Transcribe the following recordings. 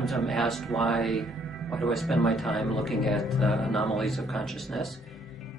sometimes I'm asked why, why do I spend my time looking at uh, anomalies of consciousness?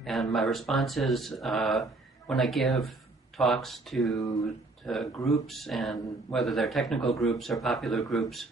And my response is uh, when I give talks to, to groups, and whether they're technical groups or popular groups,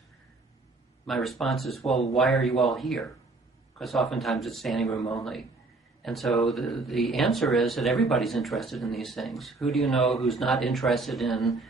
my response is, well, why are you all here? Because oftentimes it's standing room only. And so the, the answer is that everybody's interested in these things. Who do you know who's not interested in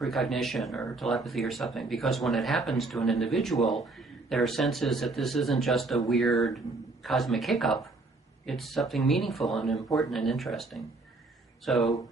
precognition or telepathy or something? Because when it happens to an individual, there are senses that this isn't just a weird cosmic hiccup, it's something meaningful and important and interesting. So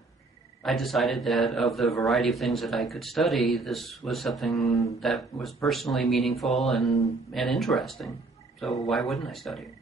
I decided that of the variety of things that I could study, this was something that was personally meaningful and, and interesting. So why wouldn't I study it?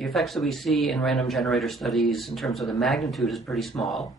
The effects that we see in random generator studies in terms of the magnitude is pretty small.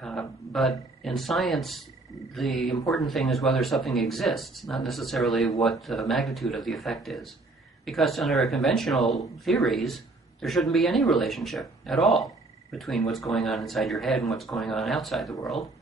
Uh, but in science, the important thing is whether something exists, not necessarily what the magnitude of the effect is. Because under conventional theories, there shouldn't be any relationship at all between what's going on inside your head and what's going on outside the world.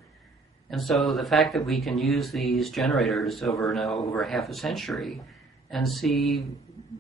And so the fact that we can use these generators over now over half a century and see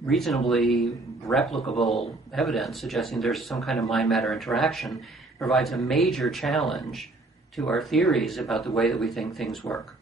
reasonably replicable evidence suggesting there's some kind of mind matter interaction provides a major challenge to our theories about the way that we think things work.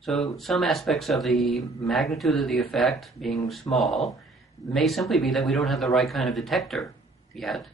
So, some aspects of the magnitude of the effect being small may simply be that we don't have the right kind of detector yet.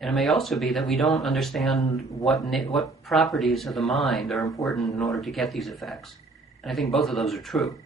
And it may also be that we don't understand what, what properties of the mind are important in order to get these effects. And I think both of those are true.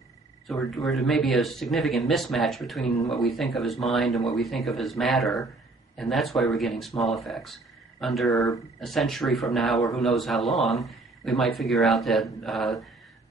So we're, we're maybe a significant mismatch between what we think of as mind and what we think of as matter, and that's why we're getting small effects. Under a century from now, or who knows how long, we might figure out that uh,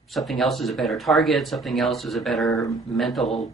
something else is a better target, something else is a better mental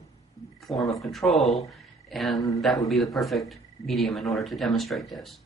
form of control, and that would be the perfect medium in order to demonstrate this.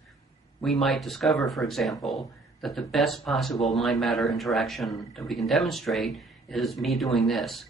We might discover, for example, that the best possible mind matter interaction that we can demonstrate is me doing this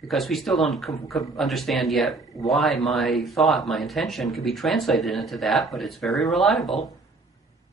because we still don't com- com- understand yet why my thought, my intention, can be translated into that, but it's very reliable.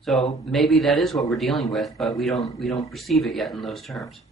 So maybe that is what we're dealing with, but we don't we don't perceive it yet in those terms.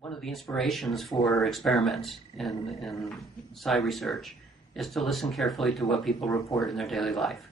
One of the inspirations for experiments in, in psi research is to listen carefully to what people report in their daily life.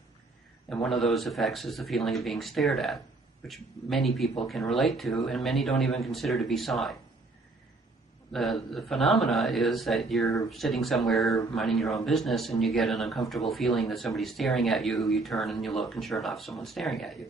And one of those effects is the feeling of being stared at, which many people can relate to, and many don't even consider to be psi. The, the phenomena is that you're sitting somewhere minding your own business and you get an uncomfortable feeling that somebody's staring at you, you turn and you look, and sure enough, someone's staring at you.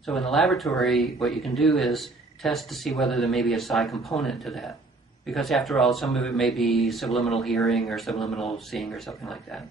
So in the laboratory, what you can do is test to see whether there may be a psi component to that because after all, some of it may be subliminal hearing or subliminal seeing or something like that.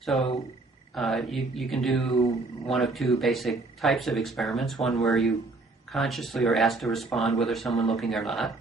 So uh, you, you can do one of two basic types of experiments. One where you consciously are asked to respond whether someone looking or not,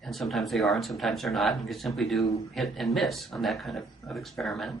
and sometimes they are and sometimes they're not. And you can simply do hit and miss on that kind of, of experiment.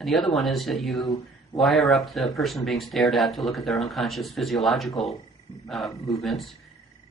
And the other one is that you wire up the person being stared at to look at their unconscious physiological uh, movements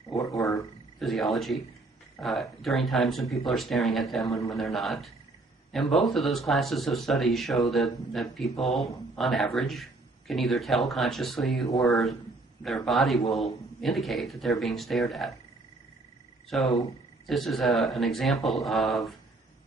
or, or physiology uh, during times when people are staring at them and when they're not. And both of those classes of studies show that, that people, on average, can either tell consciously or their body will indicate that they're being stared at. So, this is a, an example of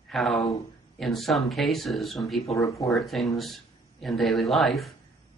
how, in some cases, when people report things in daily life,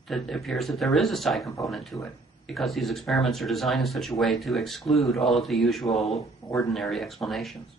that it appears that there is a psi component to it because these experiments are designed in such a way to exclude all of the usual ordinary explanations.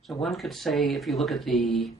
So one could say, if you look at the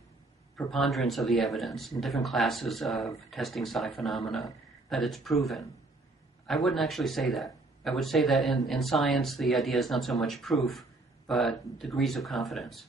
preponderance of the evidence in different classes of testing psi phenomena, that it's proven. I wouldn't actually say that. I would say that in, in science, the idea is not so much proof, but degrees of confidence.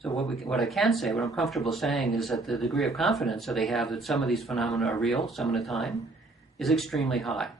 So what, we, what I can say, what I'm comfortable saying, is that the degree of confidence that they have that some of these phenomena are real some of the time is extremely high.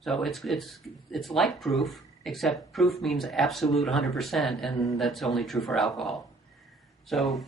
So it's it's it's like proof, except proof means absolute 100%, and that's only true for alcohol. So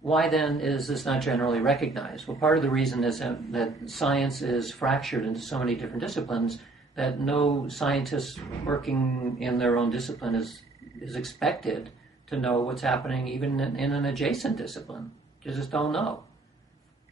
why then is this not generally recognized? Well, part of the reason is that science is fractured into so many different disciplines that no scientist working in their own discipline is, is expected to know what's happening even in, an adjacent discipline. You just don't know.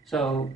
So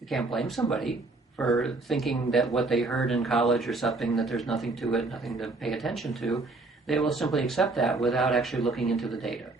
you can't blame somebody for thinking that what they heard in college or something that there's nothing to it, nothing to pay attention to. They will simply accept that without actually looking into the data.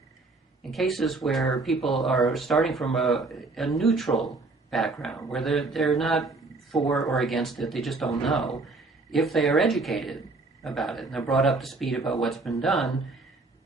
In cases where people are starting from a, a neutral background, where they're, they're not for or against it, they just don't know, if they are educated about it and they're brought up to speed about what's been done,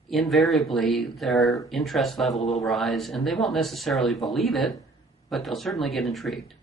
invariably their interest level will rise and they won't necessarily believe it, but they'll certainly get intrigued.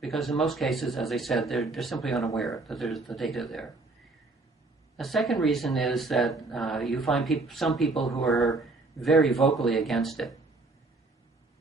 Because in most cases, as I said, they're, they're simply unaware that there's the data there. A second reason is that uh, you find peop- some people who are very vocally against it.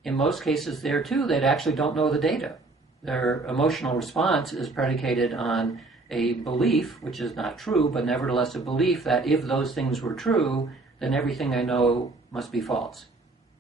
In most cases, there too, they actually don't know the data. Their emotional response is predicated on a belief, which is not true, but nevertheless a belief that if those things were true, then everything I know must be false.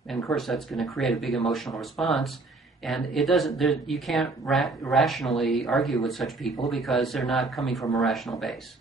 And of course, that's going to create a big emotional response. And it doesn't, you can't ra- rationally argue with such people because they're not coming from a rational base.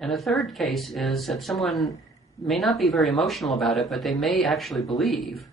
And a third case is that someone may not be very emotional about it, but they may actually believe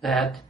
that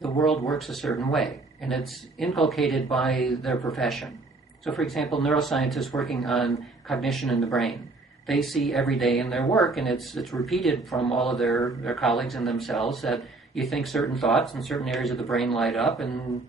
the world works a certain way, and it's inculcated by their profession. So, for example, neuroscientists working on cognition in the brain, they see every day in their work, and it's, it's repeated from all of their, their colleagues and themselves, that you think certain thoughts and certain areas of the brain light up, and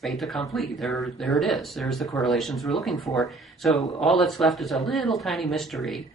fait accompli. There, there it is. There's the correlations we're looking for. So all that's left is a little tiny mystery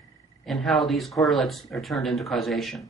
in how these correlates are turned into causation.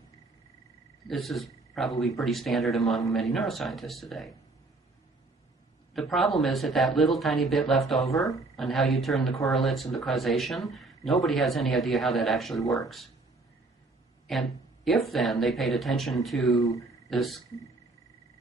This is probably pretty standard among many neuroscientists today. The problem is that that little tiny bit left over on how you turn the correlates into causation, nobody has any idea how that actually works. And if then they paid attention to this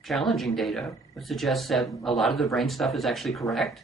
challenging data, which suggests that a lot of the brain stuff is actually correct.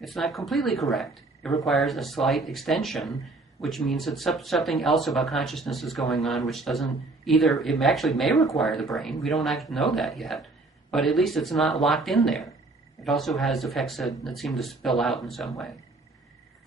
It's not completely correct. It requires a slight extension, which means that something else about consciousness is going on, which doesn't either, it actually may require the brain. We don't know that yet, but at least it's not locked in there. It also has effects that, that seem to spill out in some way.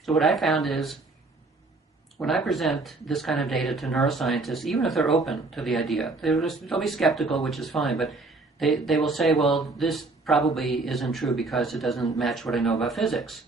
So, what I found is when I present this kind of data to neuroscientists, even if they're open to the idea, they'll, just, they'll be skeptical, which is fine, but they, they will say, well, this probably isn't true because it doesn't match what I know about physics.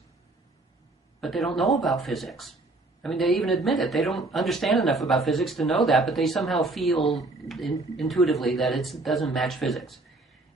But they don't know about physics. I mean, they even admit it. They don't understand enough about physics to know that, but they somehow feel in, intuitively that it doesn't match physics.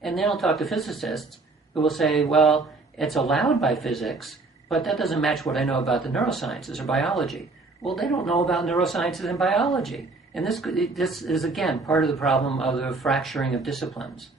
And then I'll talk to physicists who will say, well, it's allowed by physics, but that doesn't match what I know about the neurosciences or biology. Well, they don't know about neurosciences and biology. And this, this is, again, part of the problem of the fracturing of disciplines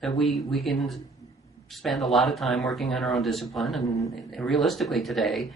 that we, we can spend a lot of time working on our own discipline, and, and realistically today,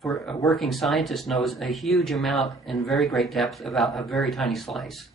for a working scientist knows a huge amount in very great depth about a very tiny slice.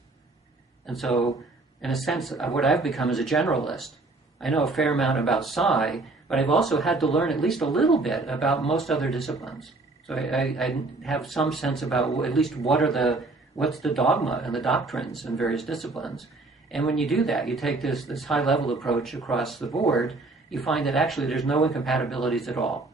And so, in a sense, of what I've become is a generalist. I know a fair amount about psi, but I've also had to learn at least a little bit about most other disciplines. So I, I have some sense about at least what are the what's the dogma and the doctrines in various disciplines. And when you do that, you take this, this high level approach across the board, you find that actually there's no incompatibilities at all.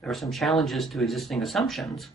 There are some challenges to existing assumptions,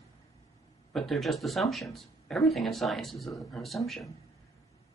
but they're just assumptions. Everything in science is an assumption.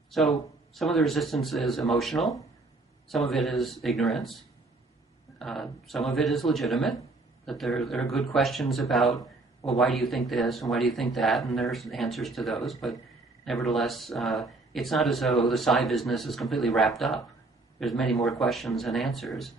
So some of the resistance is emotional, some of it is ignorance, uh, some of it is legitimate, that there, there are good questions about, well, why do you think this and why do you think that, and there's answers to those, but nevertheless, uh, it's not as though the psi business is completely wrapped up. There's many more questions and answers.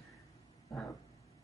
Uh,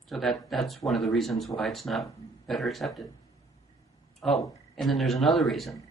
so that that's one of the reasons why it's not better accepted. Oh, and then there's another reason.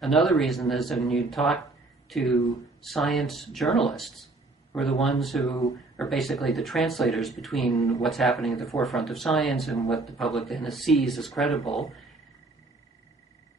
Another reason is when you talk to science journalists, who are the ones who are basically the translators between what's happening at the forefront of science and what the public then sees as credible,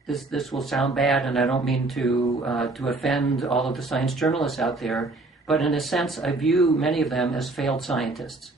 this this will sound bad, and I don't mean to uh, to offend all of the science journalists out there, but in a sense, I view many of them as failed scientists.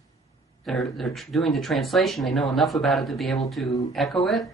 They're they're doing the translation; they know enough about it to be able to echo it,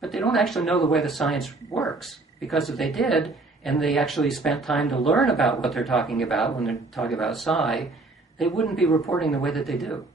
but they don't actually know the way the science works. Because if they did, and they actually spent time to learn about what they're talking about when they're talking about psi, they wouldn't be reporting the way that they do.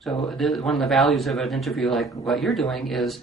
So the, one of the values of an interview like what you're doing is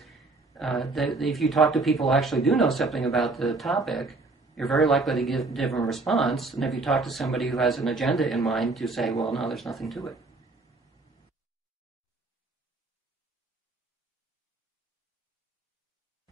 uh, that if you talk to people who actually do know something about the topic, you're very likely to give a different response than if you talk to somebody who has an agenda in mind to say, well, no, there's nothing to it.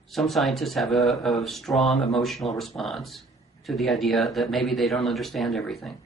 Some scientists have a, a strong emotional response to the idea that maybe they don't understand everything.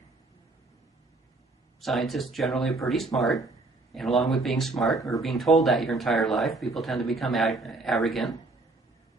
Scientists generally are pretty smart, and along with being smart or being told that your entire life, people tend to become ag- arrogant.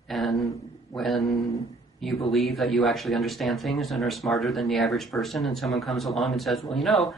And when you believe that you actually understand things and are smarter than the average person, and someone comes along and says, Well, you know,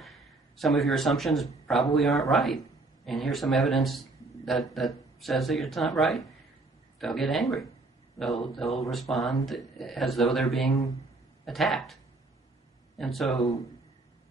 some of your assumptions probably aren't right, and here's some evidence that, that says that it's not right, they'll get angry. They'll, they'll respond as though they're being attacked. And so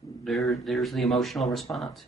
there, there's the emotional response.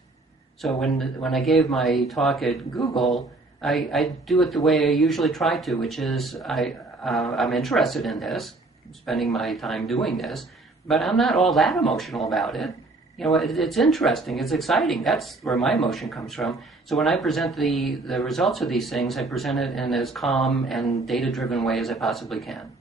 So when, when I gave my talk at Google, I, I do it the way I usually try to, which is I, uh, I'm interested in this, spending my time doing this, but I'm not all that emotional about it you know, it, it's interesting, it's exciting. That's where my emotion comes from. So when I present the, the results of these things, I present it in as calm and data driven way as I possibly can.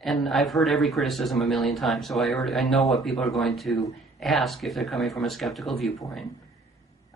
And I've heard every criticism a million times, so I, already, I know what people are going to ask if they're coming from a skeptical viewpoint.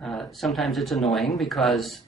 Uh, sometimes it's annoying because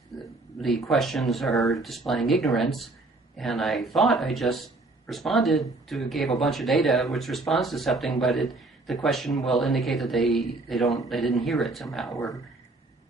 the questions are displaying ignorance, and I thought I just responded to, gave a bunch of data which responds to something, but it the question will indicate that they, they don't they didn't hear it somehow or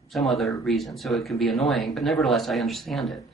some other reason. So it can be annoying, but nevertheless I understand it.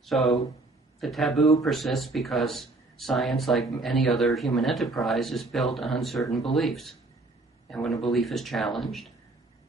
So the taboo persists because science, like any other human enterprise, is built on certain beliefs. And when a belief is challenged,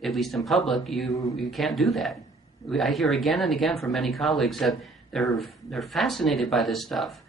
at least in public, you, you can't do that. I hear again and again from many colleagues that they're, they're fascinated by this stuff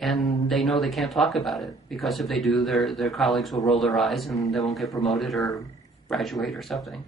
and they know they can't talk about it because if they do, their their colleagues will roll their eyes and they won't get promoted or graduate or something.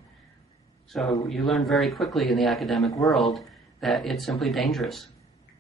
So you learn very quickly in the academic world that it's simply dangerous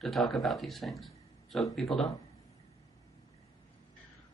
to talk about these things. So people don't.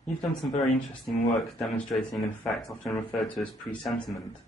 You've done some very interesting work demonstrating an effect often referred to as presentiment.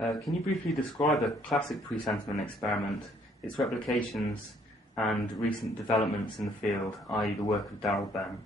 Uh, can you briefly describe a classic presentiment experiment, its replications, and recent developments in the field, i.e., the work of Daryl Bem?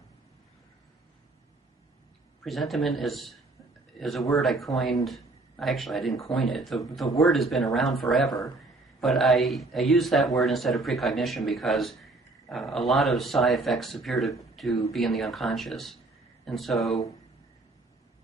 Presentiment is is a word I coined. Actually, I didn't coin it. The, the word has been around forever, but I, I use that word instead of precognition because uh, a lot of psi effects appear to, to be in the unconscious. And so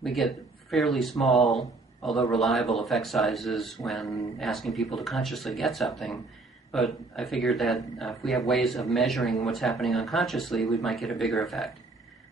we get fairly small, although reliable effect sizes when asking people to consciously get something. But I figured that uh, if we have ways of measuring what's happening unconsciously, we might get a bigger effect.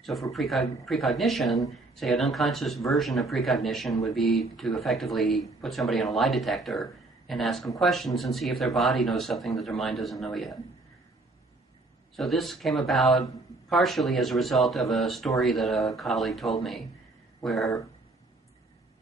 So for precog- precognition, say an unconscious version of precognition would be to effectively put somebody on a lie detector and ask them questions and see if their body knows something that their mind doesn't know yet. So this came about partially as a result of a story that a colleague told me where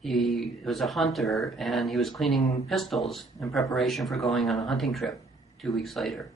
he was a hunter and he was cleaning pistols in preparation for going on a hunting trip two weeks later.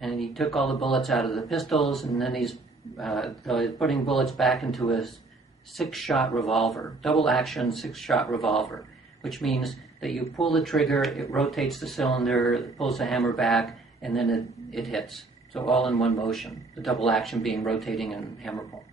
And he took all the bullets out of the pistols, and then he's uh, putting bullets back into his six shot revolver, double action six shot revolver, which means that you pull the trigger, it rotates the cylinder, pulls the hammer back, and then it, it hits. So all in one motion, the double action being rotating and hammer pull.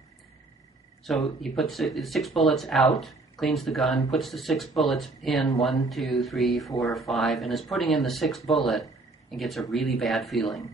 So he puts six bullets out, cleans the gun, puts the six bullets in one, two, three, four, five, and is putting in the sixth bullet and gets a really bad feeling.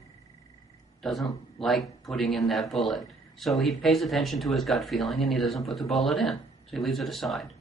Doesn't like putting in that bullet. So he pays attention to his gut feeling and he doesn't put the bullet in. So he leaves it aside.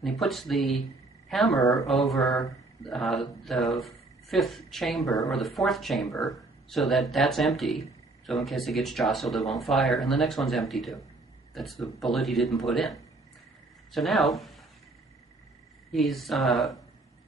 And he puts the hammer over uh, the fifth chamber or the fourth chamber so that that's empty. So in case it gets jostled, it won't fire. And the next one's empty too. That's the bullet he didn't put in. So now he's uh,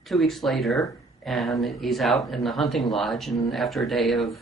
two weeks later, and he's out in the hunting lodge, and after a day of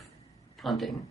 hunting,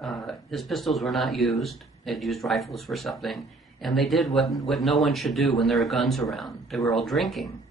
uh, his pistols were not used. They'd used rifles for something, and they did what what no one should do when there are guns around. They were all drinking.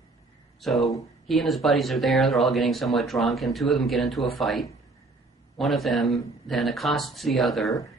So he and his buddies are there. They're all getting somewhat drunk, and two of them get into a fight. One of them then accosts the other,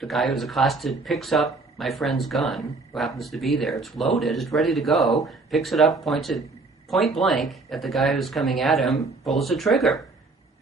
the guy who's accosted picks up my friend's gun, who happens to be there. It's loaded, it's ready to go, picks it up, points it point blank at the guy who's coming at him, pulls the trigger.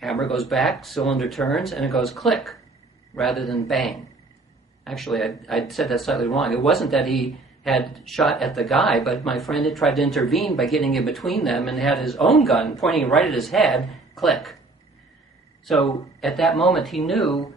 Hammer goes back, cylinder turns, and it goes click rather than bang. Actually, I, I said that slightly wrong. It wasn't that he had shot at the guy, but my friend had tried to intervene by getting in between them and had his own gun pointing right at his head, click. So at that moment, he knew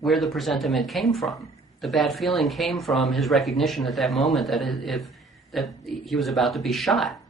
where the presentiment came from. The bad feeling came from his recognition at that moment that if that he was about to be shot.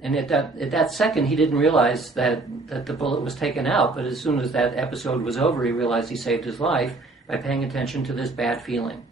And at that at that second, he didn't realize that that the bullet was taken out. But as soon as that episode was over, he realized he saved his life by paying attention to this bad feeling.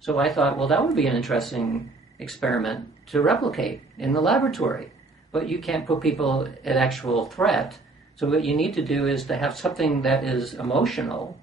So I thought, well, that would be an interesting experiment to replicate in the laboratory. But you can't put people at actual threat. So what you need to do is to have something that is emotional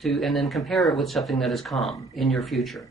to, and then compare it with something that is calm in your future.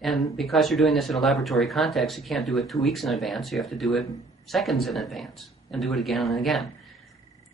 And because you're doing this in a laboratory context, you can't do it two weeks in advance. You have to do it seconds in advance and do it again and again.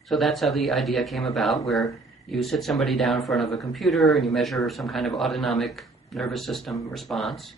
So that's how the idea came about, where you sit somebody down in front of a computer and you measure some kind of autonomic nervous system response,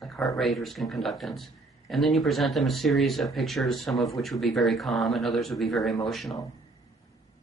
like heart rate or skin conductance. And then you present them a series of pictures, some of which would be very calm and others would be very emotional.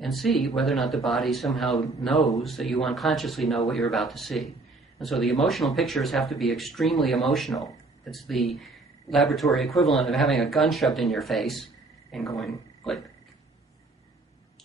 And see whether or not the body somehow knows that you unconsciously know what you're about to see. And so the emotional pictures have to be extremely emotional. It's the laboratory equivalent of having a gun shoved in your face and going click.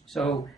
So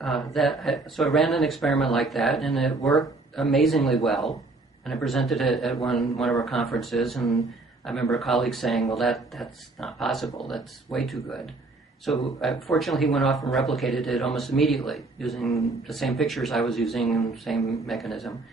uh, that so I ran an experiment like that, and it worked amazingly well, and I presented it at one, one of our conferences, and I remember a colleague saying, well, that, that's not possible. That's way too good. So uh, fortunately, he went off and replicated it almost immediately using the same pictures I was using and the same mechanism.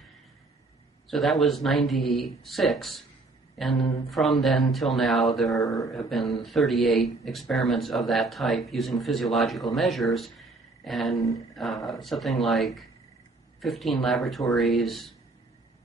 So that was 96. And from then till now, there have been 38 experiments of that type using physiological measures, and uh, something like 15 laboratories,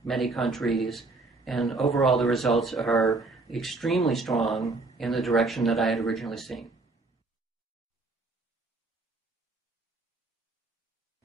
many countries, and overall the results are extremely strong in the direction that I had originally seen.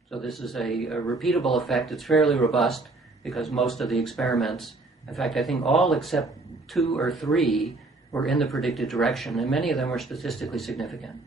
So this is a, a, repeatable effect. It's fairly robust because most of the experiments, in fact, I think all except two or three were in the predicted direction, and many of them were statistically significant.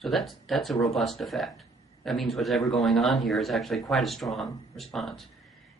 So that's that's a robust effect. That means whatever going on here is actually quite a strong response.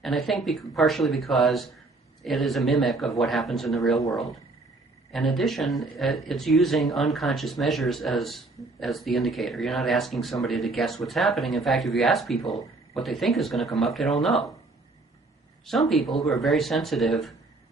And I think be- partially because it is a mimic of what happens in the real world. In addition, uh, it's using unconscious measures as, as the indicator. You're not asking somebody to guess what's happening. In fact, if you ask people what they think is going to come up, they don't know. Some people who are very sensitive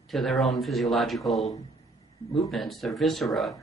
to their own physiological movements, their viscera,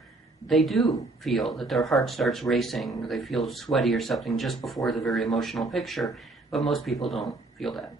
they do feel that their heart starts racing, they feel sweaty or something just before the very emotional picture, but most people don't feel that.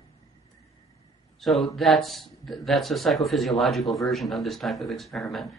So that's that's a psychophysiological version of this type of experiment.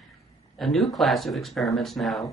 A new class of experiments now,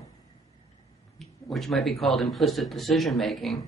which might be called implicit decision making,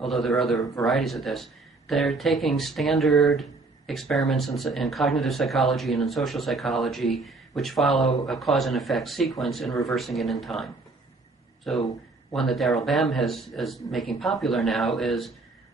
although there are other varieties of this, they're taking standard experiments in, in cognitive psychology and in social psychology which follow a cause and effect sequence and reversing it in time. So one that Daryl Bem has is making popular now is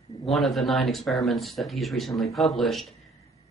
one of the nine experiments that he's recently published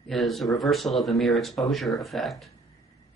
is a reversal of the mere exposure effect.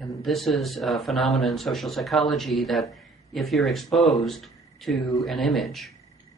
And this is a phenomenon in social psychology that if you're exposed to an image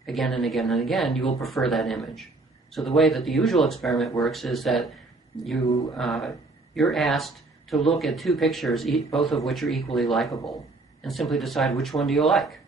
again and again and again, you will prefer that image. So the way that the usual experiment works is that you uh, you're asked to look at two pictures, both of which are equally likable, and simply decide which one do you like.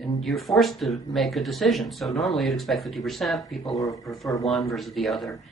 And you're forced to make a decision. So normally you'd expect 50%, people will prefer one versus the other.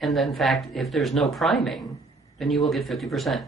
And then, in fact, if there's no priming, then you will get 50%.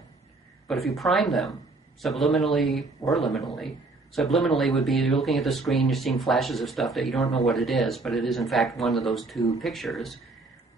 But if you prime them, subliminally or liminally, subliminally would be you're looking at the screen, you're seeing flashes of stuff that you don't know what it is, but it is in fact one of those two pictures,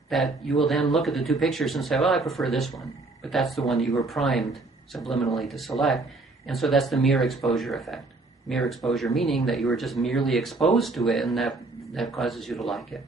that you will then look at the two pictures and say, well, I prefer this one but that's the one you were primed subliminally to select. And so that's the mere exposure effect. Mere exposure meaning that you were just merely exposed to it and that, that causes you to like it.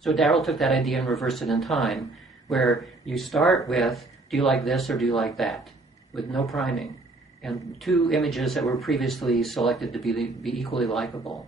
So Daryl took that idea and reversed it in time, where you start with, do you like this or do you like that? With no priming. And two images that were previously selected to be, be equally likable.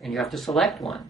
And you have to select one.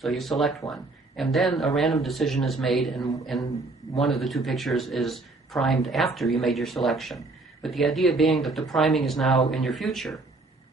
So you select one. And then a random decision is made, and, and one of the two pictures is primed after you made your selection. But the idea being that the priming is now in your future.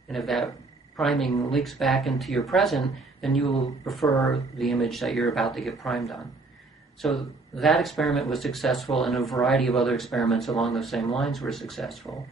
And if that priming leaks back into your present, then you will prefer the image that you're about to get primed on. So that experiment was successful, and a variety of other experiments along those same lines were successful.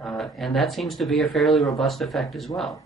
Uh, and that seems to be a fairly robust effect as well.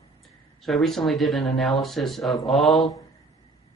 So I recently did an analysis of all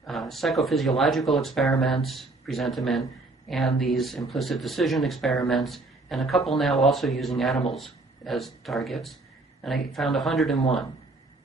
uh, psychophysiological experiments, presentiment, and these implicit decision experiments, and a couple now also using animals as targets. And I found 101,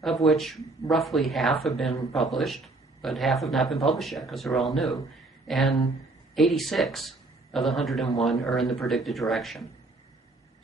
of which roughly half have been published, but half have not been published yet because they're all new. And 86 of the 101 are in the predicted direction.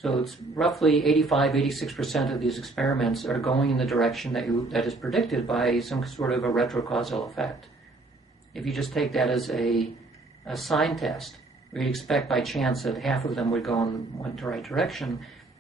So it's roughly 85, 86% of these experiments are going in the direction that, you, that is predicted by some sort of a retrocausal effect. If you just take that as a, a sign test, we expect by chance that half of them would go in one the right direction,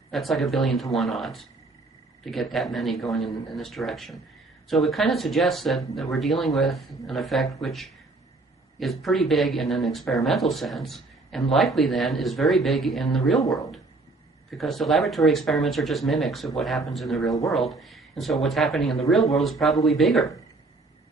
that's like a billion to one odds to get that many going in, in this direction. So it kind of suggests that, that we're dealing with an effect which is pretty big in an experimental sense, and likely then is very big in the real world because the laboratory experiments are just mimics of what happens in the real world. And so what's happening in the real world is probably bigger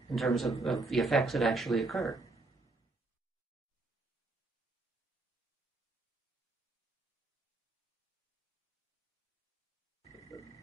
in terms of, of the effects that actually occur.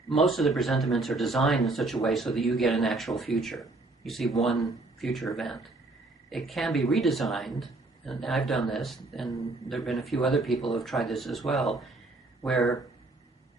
Most of the presentiments are designed in such a way so that you get an actual future. You see one future event. It can be redesigned, and I've done this, and there have been a few other people who have tried this as well, where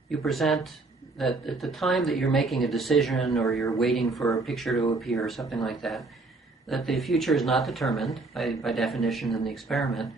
you present that at the time that you're making a decision or you're waiting for a picture to appear or something like that, that the future is not determined by, by definition in the experiment,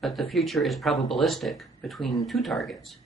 but the future is probabilistic between two targets.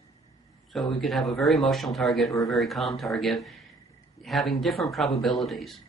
So we could have a very emotional target or a very calm target having different probabilities.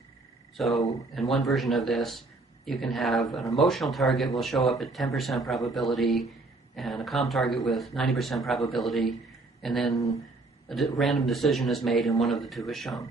So in one version of this, you can have an emotional target will show up at 10% probability and a calm target with 90% probability, and then a random decision is made and one of the two is shown.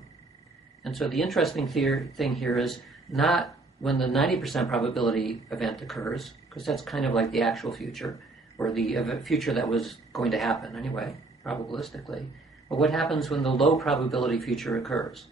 And so the interesting thing here is not when the 90% probability event occurs, because that's kind of like the actual future, or the future that was going to happen anyway, probabilistically. But what happens when the low probability future occurs?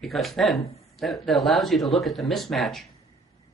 Because then that, that allows you to look at the mismatch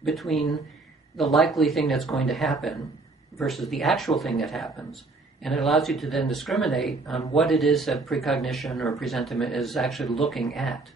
between the likely thing that's going to happen versus the actual thing that happens. And it allows you to then discriminate on what it is that precognition or presentiment is actually looking at.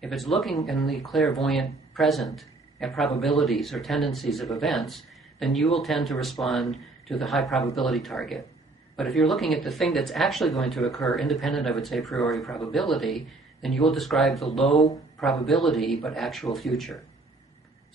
If it's looking in the clairvoyant present at probabilities or tendencies of events, then you will tend to respond to the high probability target. But if you're looking at the thing that's actually going to occur independent of its a priori probability, then you will describe the low probability but actual future.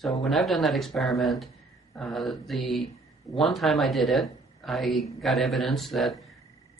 So when I've done that experiment, uh, the one time I did it, I got evidence that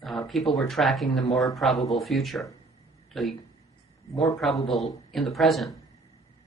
uh, people were tracking the more probable future, the more probable in the present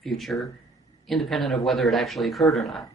future, independent of whether it actually occurred or not.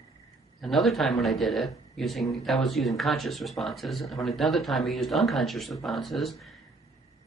Another time when I did it, using that was using conscious responses. And when another time I used unconscious responses,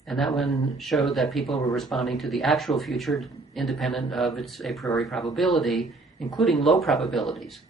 and that one showed that people were responding to the actual future independent of its a priori probability, including low probabilities.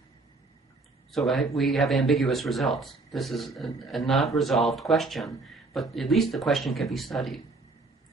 So I, we have ambiguous results. This is a, a, not resolved question, but at least the question can be studied.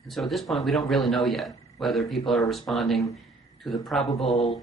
And so at this point, we don't really know yet whether people are responding to the probable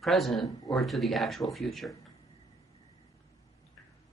present or to the actual future.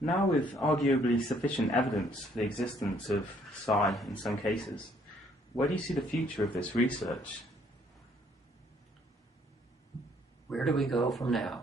Now, with arguably sufficient evidence for the existence of psi in some cases, where do you see the future of this research? Where do we go from now?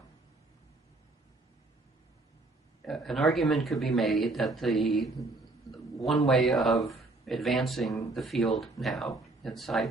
an argument could be made that the one way of advancing the field now in psi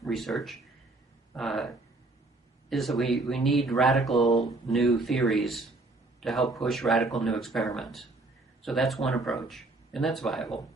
research uh, is that we, we need radical new theories to help push radical new experiments. So that's one approach, and that's viable.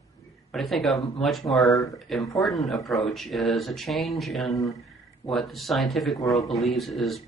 But I think a much more important approach is a change in what the scientific world believes is,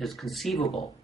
is conceivable.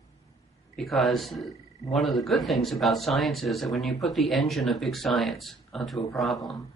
Because one of the good things about science is that when you put the engine of big science onto a problem,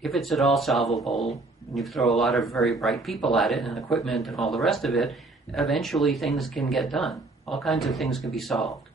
if it's at all solvable, and you throw a lot of very bright people at it and equipment and all the rest of it, eventually things can get done. All kinds of things can be solved.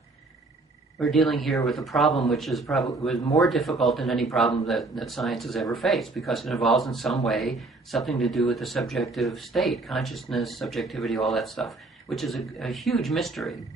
We're dealing here with a problem which is probably more difficult than any problem that, that science has ever faced because it involves in some way something to do with the subjective state, consciousness, subjectivity, all that stuff, which is a, a huge mystery.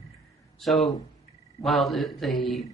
So while the, the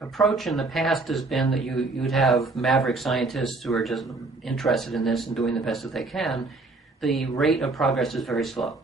approach in the past has been that you, you'd have maverick scientists who are just interested in this and doing the best that they can, the rate of progress is very slow.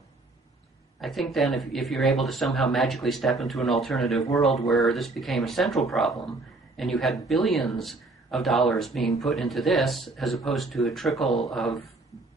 I think then if, if you're able to somehow magically step into an alternative world where this became a central problem and you had billions of dollars being put into this as opposed to a trickle of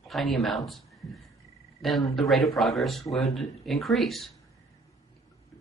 tiny amounts, then the rate of progress would increase.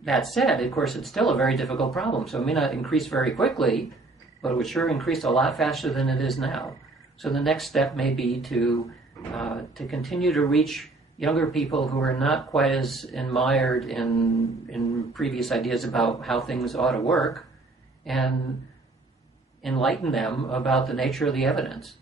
That said, of course, it's still a very difficult problem, so it may not increase very quickly, but it would sure increase a lot faster than it is now. So the next step may be to uh, to continue to reach younger people who are not quite as admired in in previous ideas about how things ought to work, and enlighten them about the nature of the evidence.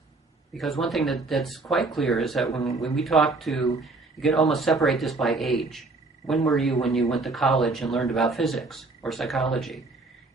Because one thing that, that's quite clear is that when, when we talk to, you can almost separate this by age. When were you when you went to college and learned about physics or psychology?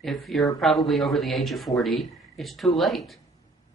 If you're probably over the age of 40, it's too late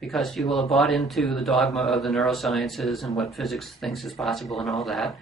because you will have bought into the dogma of the neurosciences and what physics thinks is possible and all that.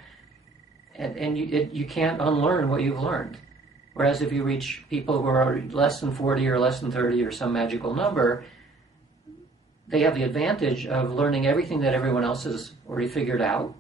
And, and you, it, you can't unlearn what you've learned. Whereas if you reach people who are less than 40 or less than 30 or some magical number, they have the advantage of learning everything that everyone else has already figured out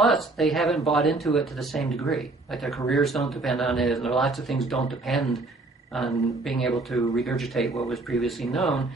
Plus, they haven't bought into it to the same degree. Like their careers don't depend on it, and there are lots of things don't depend on being able to regurgitate what was previously known,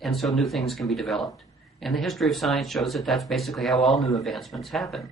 and so new things can be developed. And the history of science shows that that's basically how all new advancements happen.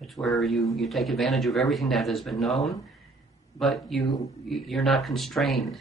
It's where you, you take advantage of everything that has been known, but you you're not constrained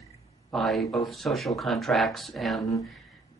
by both social contracts and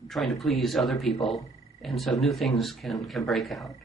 trying to please other people, and so new things can, can break out.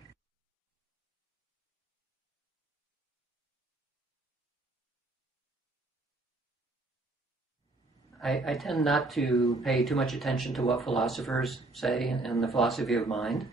I, I, tend not to pay too much attention to what philosophers say in the philosophy of mind,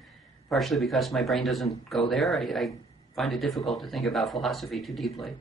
partially because my brain doesn't go there. I, I find it difficult to think about philosophy too deeply.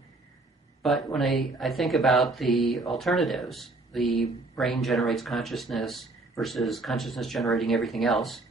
But when I, I think about the alternatives, the brain generates consciousness versus consciousness generating everything else,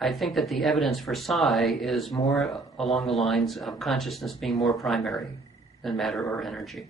I think that the evidence for psi is more along the lines of consciousness being more primary than matter or energy.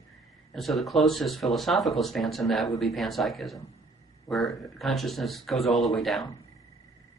And so the closest philosophical stance in that would be panpsychism, where consciousness goes all the way down.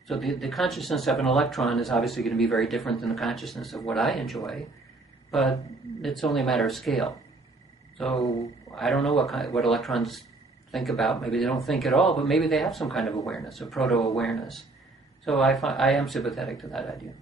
So the, the consciousness of an electron is obviously going to be very different than the consciousness of what I enjoy, but it's only a matter of scale. So I don't know what what electrons think about. Maybe they don't think at all, but maybe they have some kind of awareness, a proto-awareness. So I, I am sympathetic to that idea.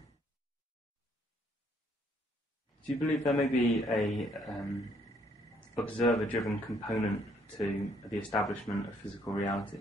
Do you believe there may be a um, observer driven component to the establishment of physical reality.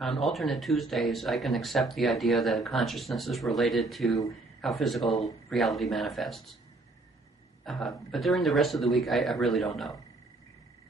On alternate Tuesdays, I can accept the idea that consciousness is related to how physical reality manifests. Uh, but during the rest of the week, I, I really don't know.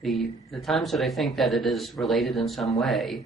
The, the times that I think that it is related in some way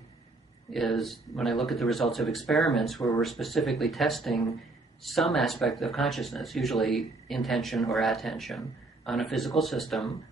is when I look at the results of experiments where we're specifically testing some aspect of consciousness, usually intention or attention, on a physical system,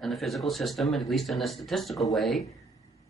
and the physical system, at least in a statistical way,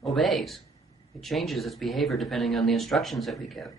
obeys. It changes its behavior depending on the instructions that we give.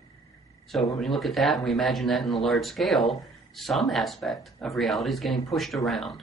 So when we look at that and we imagine that in the large scale, some aspect of reality is getting pushed around.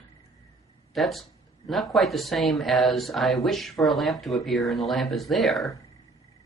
That's not quite the same as I wish for a lamp to appear and the lamp is there,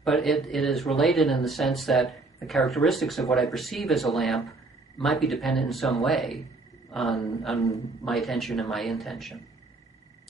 but it, it is related in the sense that the characteristics of what I perceive as a lamp might be dependent in some way on, on my attention and my intention.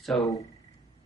So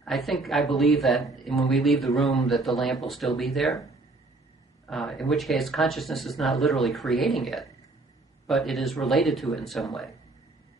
I think I believe that when we leave the room that the lamp will still be there, uh, in which case consciousness is not literally creating it, but it is related to it in some way.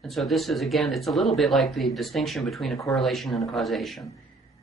And so this is again, it's a little bit like the distinction between a correlation and a causation.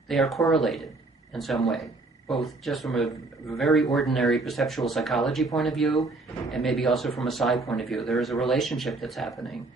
They are correlated in some way both just from a very ordinary perceptual psychology point of view and maybe also from a psi point of view. There is a relationship that's happening.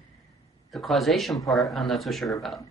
The causation part, I'm not so sure about.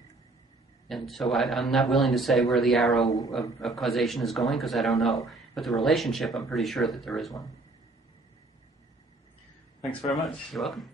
And so I, am not willing to say where the arrow of, of causation is going because I don't know. But the relationship, I'm pretty sure that there is one. Thanks very much. You're welcome.